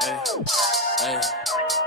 hey, hey,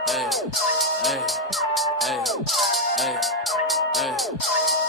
hey, hey, hey, hey, hey,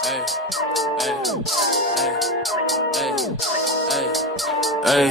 hey, hey, hey, hey,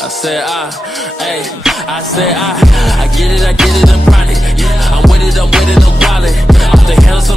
I said I, hey, I said I, I get it, I get it, I'm chronic. Yeah, I'm with it, I'm with it, I'm wallet. Off the hell, some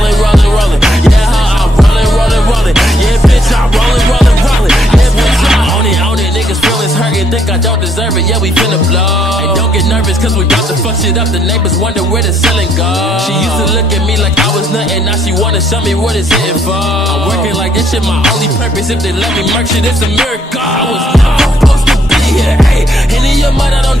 think I don't deserve it. Yeah, we finna blow. Hey, don't get nervous, cause we about to fuck shit up. The neighbors wonder where the ceiling go. She used to look at me like I was nothing. Now she wanna show me what it's hitting for. I'm working like this shit my only purpose. If they let me murk shit, it's a miracle. I was never supposed to be here. Hey, Henny your mother don't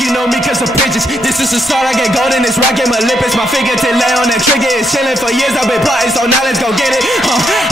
You know me cause of pictures. This is the start, I get golden, it's rockin' my lippets. My finger to lay on that trigger, it's chillin' for years. I've been plotting, so now let's go get it. Huh.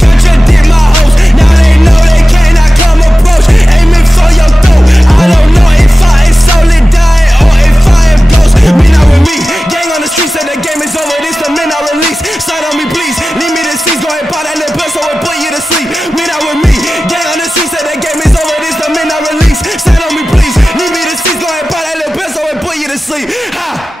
哈。